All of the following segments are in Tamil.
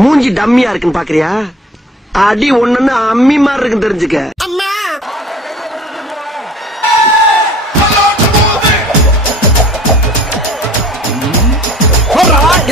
மூஞ்சி டம்மியா இருக்குன்னு பாக்குறியா? அடி ஒண்ணுன்னு அம்மி மாதிரி இருக்குன்னு தெரிஞ்சுக்க.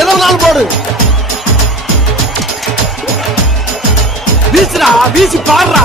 எதனாலும் போடு வீசுடா வீசி பாடுறா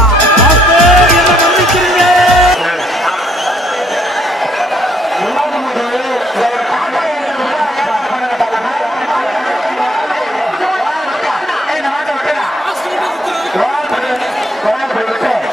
Well,